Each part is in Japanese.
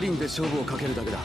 リンで勝負をかけるだけだ。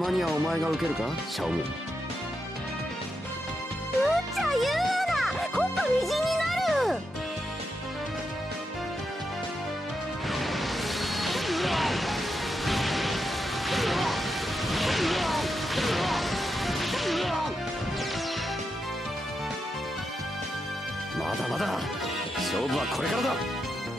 まにはお前が受けるか？シャオムン。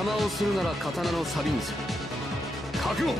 邪魔をするなら刀の錆にする。覚悟。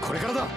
これからだ。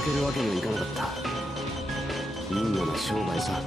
けるわけにはいかなかった。因果な商売さ。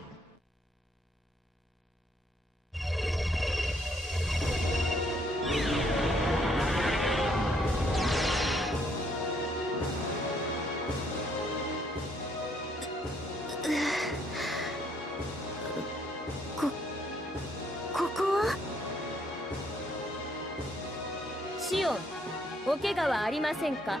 怪我はありませんか？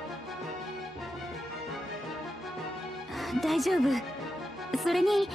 大丈夫。それに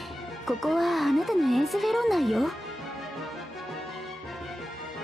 ここはあなたのエンスフェロン内よ。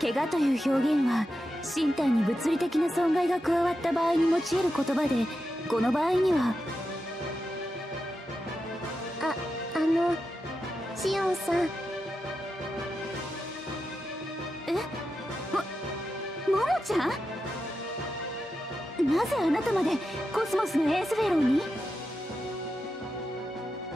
怪我という表現は身体に物理的な損害が加わった場合に用いる言葉でこの場合には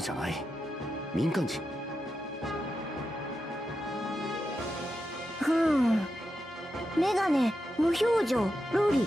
じゃない。民間人。ふん。メガネ無表情ロリ。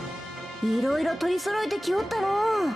いろいろ取り揃えてきおったの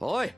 おい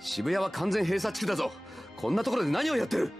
渋谷は完全閉鎖地区だぞ。こんなところで何をやってる？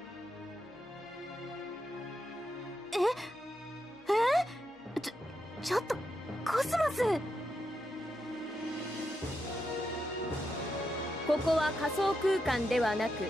空間ではなく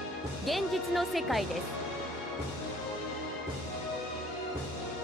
現実の世界で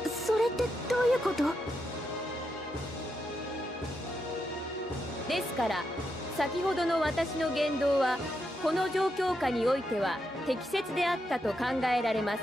す。それってどういうこと？ですから先ほどの私の言動はこの状況下においては適切であったと考えられます。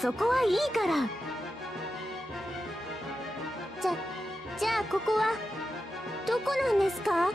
そこはいいから。じゃじゃあここはどこなんですか？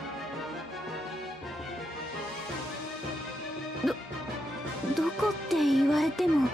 どこって言われても。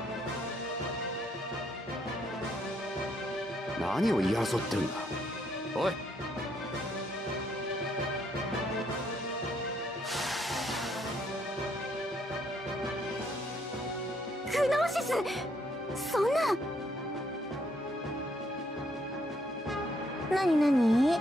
何を言い争ってるんだ。おい。クノーシスそんな。なになにも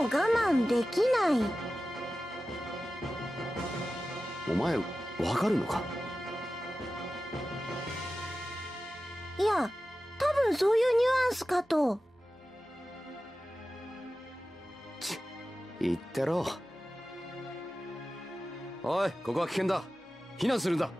う我慢できない。お前わかるのか？言ってろ。おいここは危険だ。避難するんだ。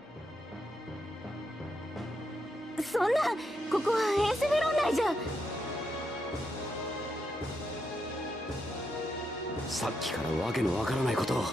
そんなここはエースフェロン内じゃ。さっきからわけのわからないこと。を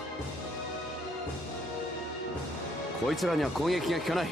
こいつらには攻撃が効かない。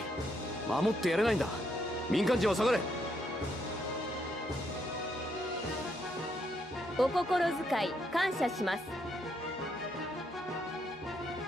守ってやれないんだ。民間人は下がれお心遣い感謝します。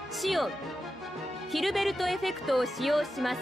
シオンヒルベルトエフェクトを使用します。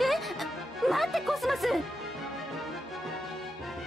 え待ってコスモス。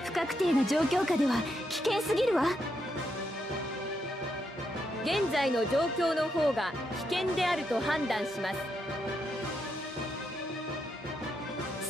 不確定な状況下では危険すぎるわ。現在の状況の方が危険であると判断します。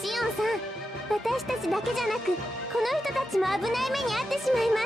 シオンさん私たちだけじゃなくこの人たちも危ない目に遭ってしまいま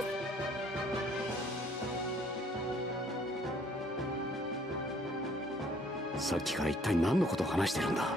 す。さっきから一体何のことを話してるんだ？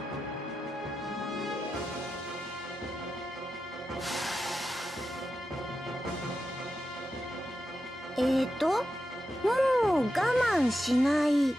えーともう我慢しない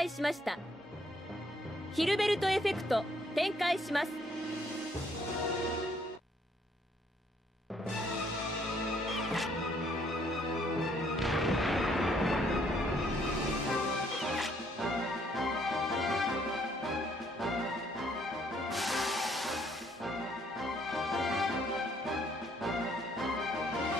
開しました。ヒルベルトエフェクト展開します。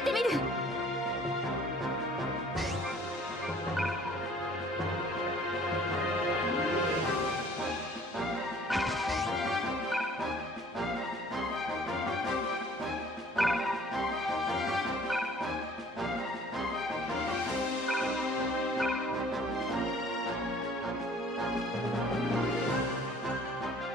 ってみる。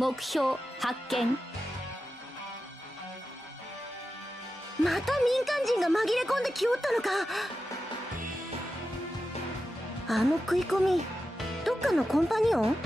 目標発見。また民間人が紛れ込んできおったのか。あの食い込みどっかのコンパニオン？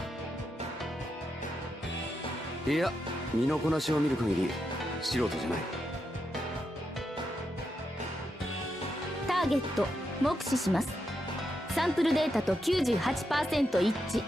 いや身のこなしを見る限り素人じゃない。ターゲット目視します。サンプルデータと98%一致。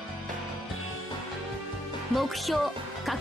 目標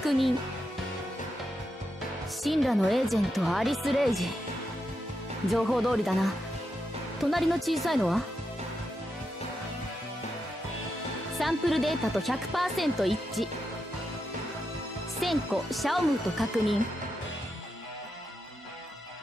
確認シンラのエージェントアリス・レイジ情報通りだな隣の小さいのはサンプルデータと100%一致1000個シャオムーと確認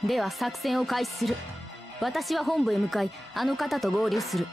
では作戦を開始する私は本部へ向かいあの方と合流する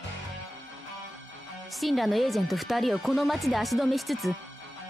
神羅のエージェント2人をこの町で足止めしつつ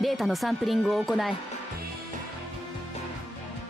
データのサンプリングを行え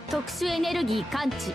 特殊エネルギー感知。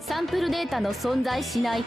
サンプルデータの存在しない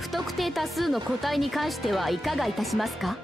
不特定多数の個体に関してはいかがいたしますか？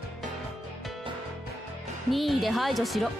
任意で排除しろ。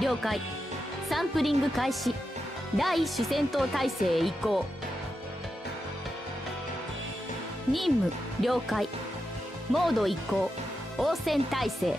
了解。サンプリング開始。第一種戦闘態勢移行。任務了解。モード移行応戦態勢。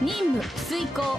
任務遂行。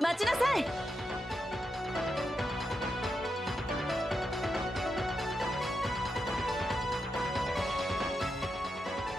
待ちなさい。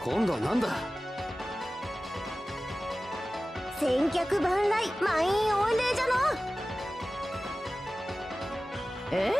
今度は何だ？千客万来満員御礼じゃの。え？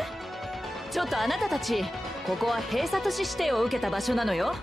ちょっとあなたたちここは閉鎖都市指定を受けた場所なのよ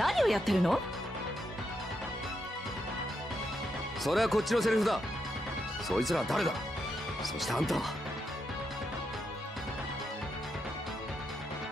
何をやってるの？それはこっちのセリフだ。そいつら誰だ？そしてあんたは？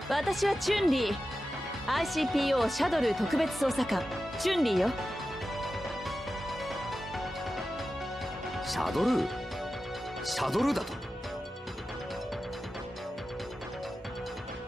私はチュンリー。ICPO シャドル特別捜査官。チュンリーよ。シャドル？ーシャドルーだと？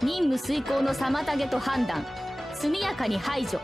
任務遂行の妨げと判断速やかに排除。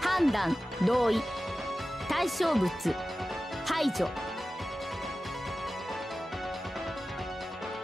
判断同意。対象物排除。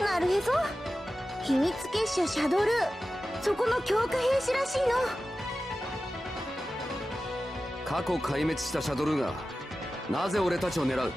なるへそ。秘密結社シャドル。そこの強化兵士らしいの。過去壊滅したシャドルーがなぜ俺たちを狙う？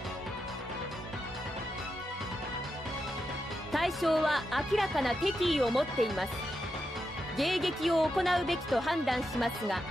対象は明らかな敵意を持っています迎撃を行うべきと判断しますが。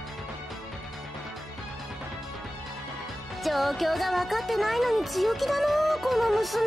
状況が分かってないのに強気だのこの娘。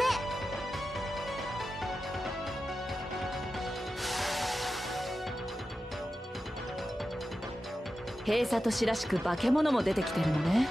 閉鎖都市らしく化け物も出てきてるのね。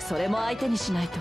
それも相手にしないと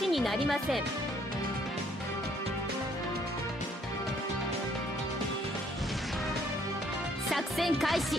話になりません。作戦開始。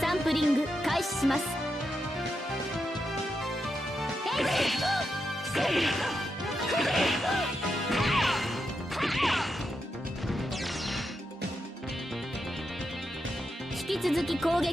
サンプリング開始します。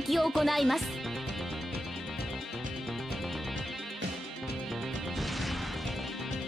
撃を行います。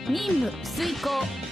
任務遂行。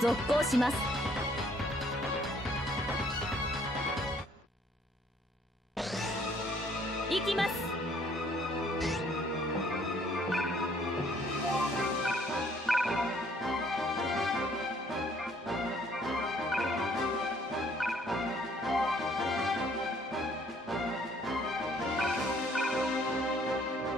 続行します。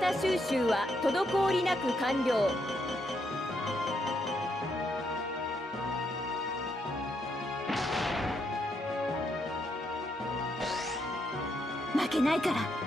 タ収集は滞りなく完了。負けないから。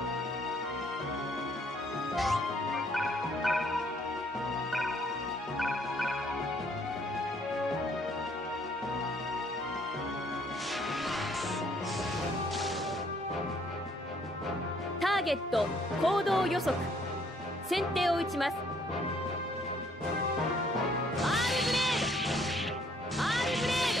先手を打ちます。 R-BLADE R-BLADE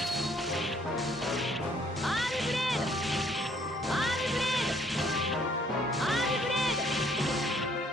R-BLADE R-BLADE R-BLADE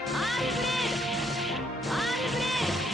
R-BLADE R-BLADE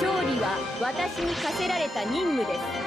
勝利は私に課せられた任務です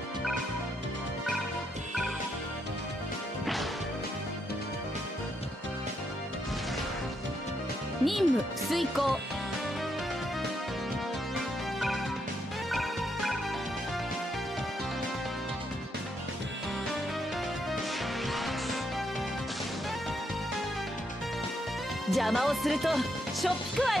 としょっぴくわよ。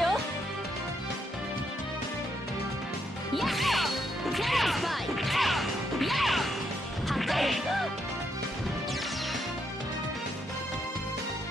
やっゼロスパイやっ破壊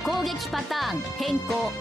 攻撃パターン変更。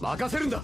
任せるんだ。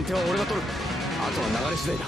先手は俺が取る。あとは流れ次第だ。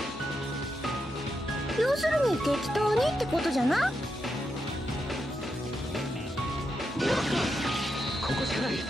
要するに適当にってことじゃなここしかない。火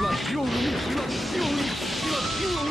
は火を生む火は火を生む火は火を生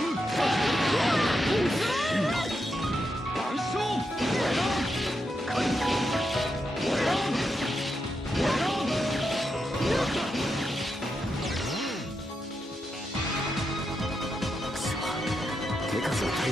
む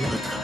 くそ手数が足りなかったか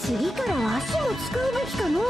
次からは足も使うべきかの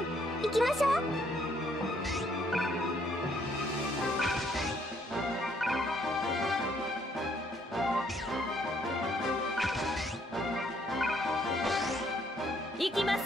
ん行きましょう。行きます。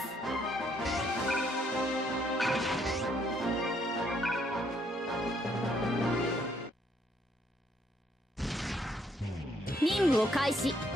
任務を開始。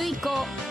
任務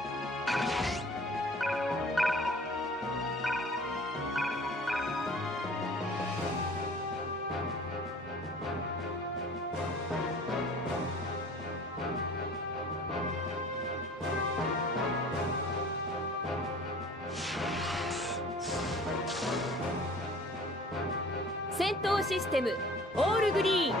システムオールグリーン。アー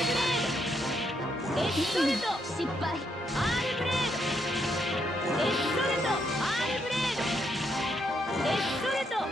ルブレードエストレト失敗。アールブレードエストレトアールブレード。エストレト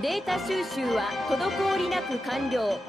データ収集は滞りなく完了。